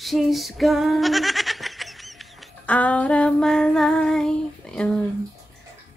She's gone out of my life and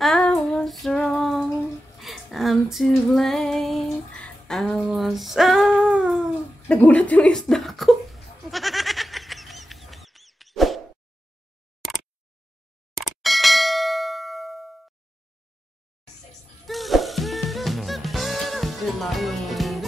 I was wrong. I'm to blame. I was oh. Nagulat yung isda ko. Good morning.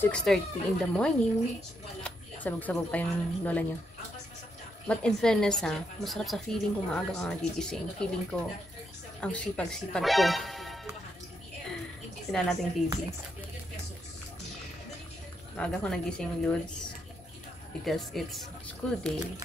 6.30 in the morning. Sabog-sabog pa yung lola niya. But in fairness ha, masarap sa feeling kung maaga ka nagigising. Feeling ko, ang sipag-sipag ko. Sila natin TV. Maaga ko nagising, Lods. Because it's school day.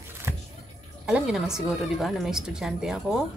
Alam niyo naman siguro, di ba, na may estudyante ako.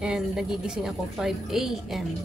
And nagigising ako 5 a.m.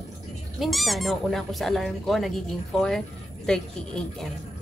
Minsan, no, una ako sa alarm ko, nagiging 4.30 a.m.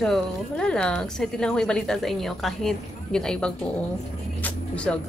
So, wala lang. Excited lang ako ibalita sa inyo kahit yung aibag ko usog.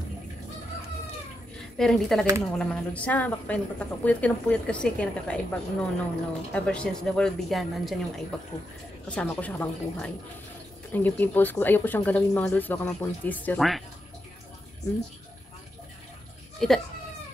Pero hindi talaga yung mga mga lods. Ha, baka pa yung nagtataka. Puyat ka ng puyat kasi kaya nagkakaibag. No, no, no. Ever since the world began, nandyan yung aibag ko. Kasama ko siya habang buhay. And yung pimples ko, ayoko siyang galawin mga lods. Baka mapuntis. Pero, hmm? Ito,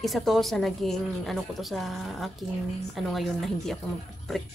isa to sa naging, ano ko to sa aking, ano ngayon, na hindi ako mag-prick.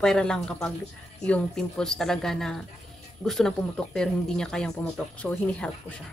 Pwera lang kapag yung pimples talaga na gusto nang pumutok pero hindi niya kayang pumutok. So, hini-help ko siya.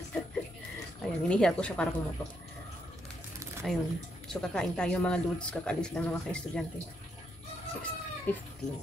Ayan, hini-help ko siya para pumutok. Ayun. So, kakain tayo mga dudes. Kakaalis lang ng mga ka-estudyante. 6.15.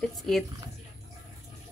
Let's eat.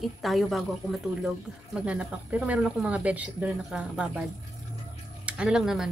Eat tayo bago ako matulog. Magnanapak. Pero meron akong mga bedsheet doon na nakababad. Ano lang naman?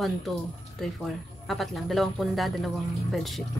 1, 2, 3, 4. Apat lang. Dalawang punda, dalawang bedsheet.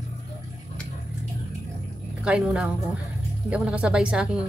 Kakain muna ako. Hindi ako nakasabay sa aking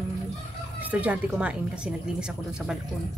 estudyante kumain kasi naglinis ako dun sa balkon.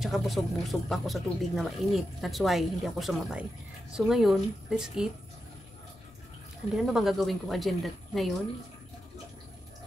Tsaka busog-busog pa ako sa tubig na mainit. That's why hindi ako sumabay. So ngayon, let's eat. Hindi ano bang gagawin kong agenda ngayon?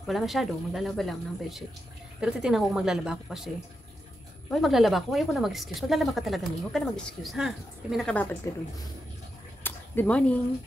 Wala masyado. Maglalaba lang ng bedsheet. Pero titingnan ko kung maglalaba ako kasi. Well, maglalaba ako. Ayoko na mag-excuse. Maglalaba ka talaga ngayon. Huwag ka na mag-excuse, ha? May nakababad ka dun. Good morning.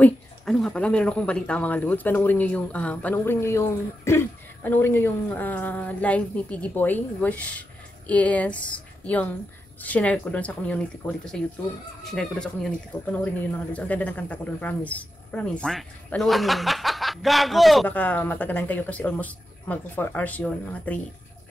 Uy, ano nga pala, meron akong balita mga lods. Panoorin niyo yung, uh, panoorin niyo yung, panoorin niyo yung uh, live ni Piggy Boy, which is yung shinare ko doon sa community ko dito sa YouTube. Shinare ko doon sa community ko. Panoorin niyo yung mga lods. Ang ganda ng kanta ko doon, promise. Promise. Panoorin niyo yun. Gago! Uh, baka matagalan kayo kasi almost mag 4 hours yun. Mga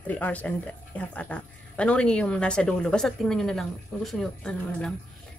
3, 3 hours and a half ata. Panoorin niyo yung nasa dulo. Basta tingnan niyo na lang. Kung gusto niyo, ano na lang.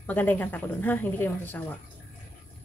Maganda yung kanta ko doon, ha? Hindi kayo masasawa.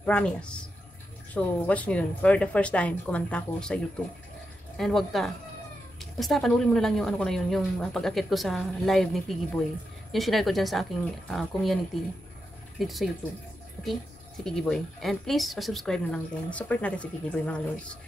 Promise. So, watch nyo yun. For the first time, kumanta ko sa YouTube. And wag ka. Basta, panurin mo na lang yung ano ko na yun, yung uh, pag-akit ko sa live ni Piggy Boy. Yung share ko dyan sa aking uh, community dito sa YouTube. Okay? Si Piggy Boy. And please, pa-subscribe na lang din. Support natin si Piggy Boy, mga lords.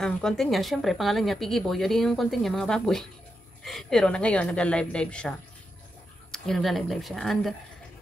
Ang content niya, syempre, pangalan niya, Piggy Boy. Yun yung content niya, mga baboy. Pero na ngayon, nagla-live-live siya. Yun, nagla-live-live siya. And,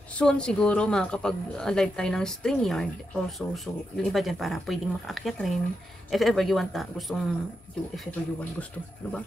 soon siguro makakapag-live tayo ng StreamYard also. So, yung iba dyan para pwedeng makaakyat rin. If ever you want gustong, you, if ever you want, gusto. Ano ba?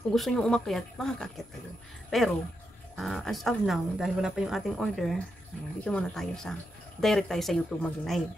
Kung gusto nyo umakyat, makakaakyat kayo. Pero, uh, as of now, dahil wala pa yung ating order, dito muna tayo sa, direct tayo sa YouTube mag-live.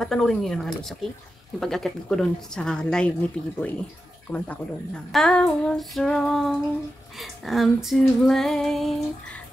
Patanoorin nyo yung mga lods, okay? Yung pag-akyat ko doon sa live ni Piggy Boy, kumanta ko doon na, I was wrong, I'm to blame,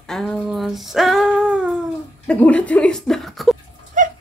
I was, oh, nagulat yung isda ko.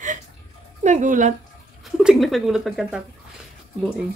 nagulat. Tingnan nagulat pagkanta ko. Buing.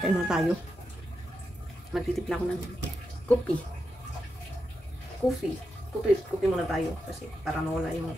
Kain muna tayo. Magtitipla ko ng kopi. Coffee. Coffee, coffee muna tayo. Kasi para nawala yung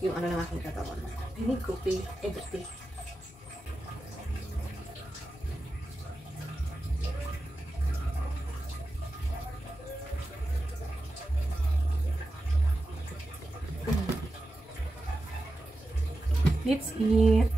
yung ano ng aking katawan. I need coffee every. Let's eat.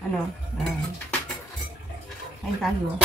Ano? Uh, kain tayo.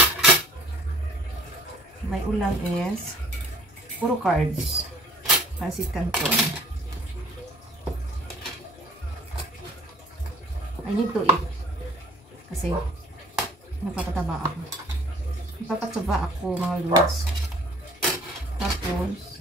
May ulam is puro carbs. Pansit canton. I need to eat. Kasi napapataba ako. Napapataba ako mga lords. Tapos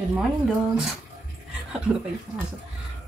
Good morning, dogs. ano pa yung paso?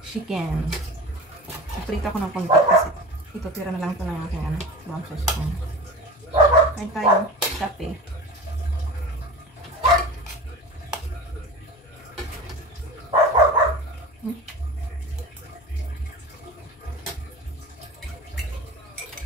Chicken. Prito ako ng konti kasi ito tira na lang ito ng aking ano, bronze spoon. Kain tayo, kape. Hmm.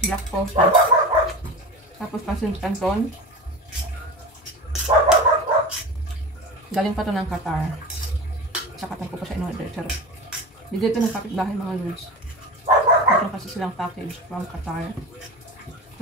Black pepper. Tapos pansin canton. Galing pa to ng Qatar. Sa Qatar ko pa siya in-order. Charot. Bigay ito ng kapitbahay mga lords. Meron kasi silang package from Qatar.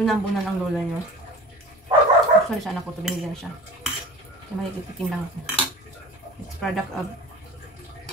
Na ang lola nyo. Actually, sa anak ko ito binigyan siya. Kaya makikitikim lang ako. It's product of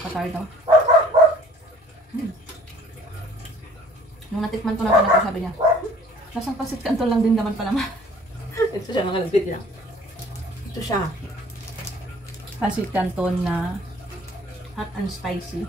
Qatar daw. Hmm. Nung natikman ko na ito, sabi niya, lasang pasit kanto lang din naman pala ma. ito siya mga lupit niya. Ito siya. Pasit canton na hot and spicy.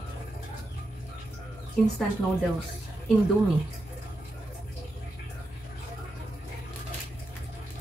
Instant noodles. Indomie.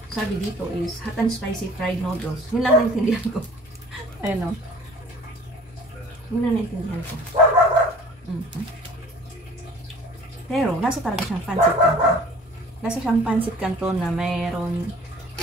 Sabi dito is hot and spicy fried noodles. Yun lang naintindihan ko. Ayan o. Yun lang naintindihan ko. Mm -hmm. Pero, nasa talaga siyang pancit canton. Nasa siyang pancit canton na mayroon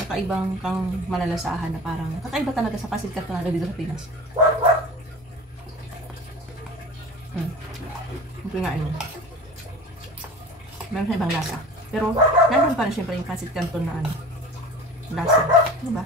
kakaibang kang malalasahan na parang kakaiba talaga sa canton na dito sa Pinas. Hmm. Ang pinain mo. Meron sa ibang lasa. Pero, nandun pa rin syempre yung pancit canton na ano. Lasa. Ano ba?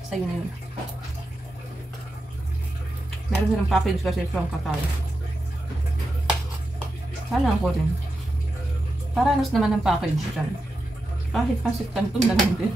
Sa'yo na yun. Meron silang package kasi from Qatar. Kala ko rin. Paranos naman ang package dyan. Kahit pancit canton na lang din.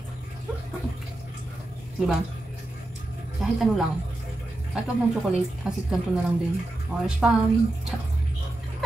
Diba? Kahit ano lang. Kahit wag ng chocolate, pancit canton na lang din. Or spam.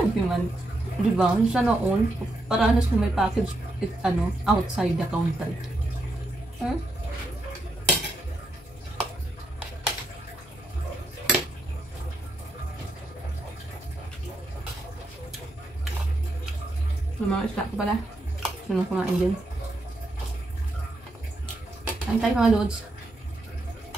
Hindi man. Diba? Sana all. Paranos na may package it, ano, outside the counter. Hmm? Yung mga isla ko pala. Sunod kumain din. Kain tayo mga loads.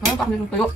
Ano pa kami tayo?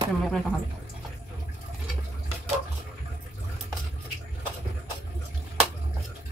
Pero may pinatang kami.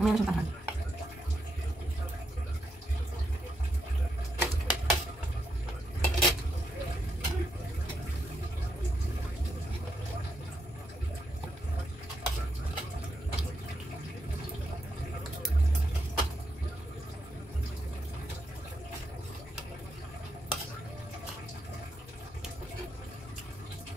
Ano yung sa tanghali?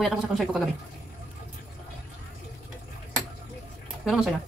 Napuyat ako sa concert ko kagabi. Pero masaya.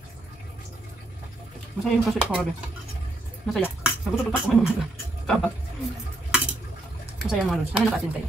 Masaya yung concert ko kagabi. Masaya. Nagutututak ko may mga kabat. Masaya mga lods. Sana nakasin tayo.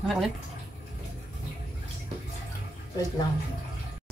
Okay, ulit. Wait lang.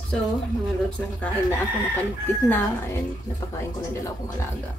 So, mga lods, nakakain na ako, nakalipit na, and napakain ko na nila akong alaga.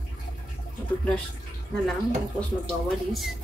Mag-brush na lang, tapos magwawalis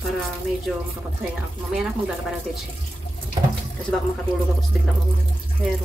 para medyo makapagpahinga ako. Mamaya na ako maglalaba ng teche. Kasi baka makatulog ako sa biglang ako. Pero,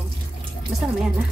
basta naman yan, ha?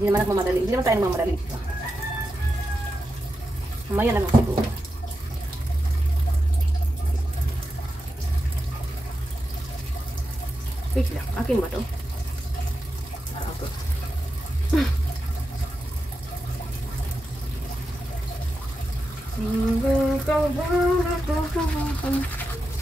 Hindi naman ako mamadali. Hindi naman tayo nagmamadali. Mamaya na lang siguro. Wait lang. Akin ba to? Ah, Ako.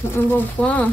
Ang pa.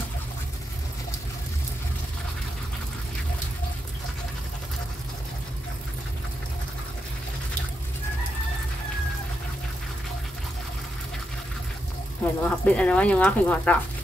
Ayan, mga hapit na naman yung aking mata.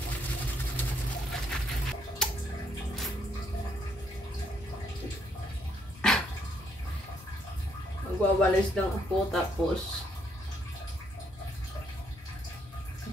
magwawalis lang ako tapos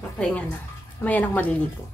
papahinga na. Mamaya na ako maliligo.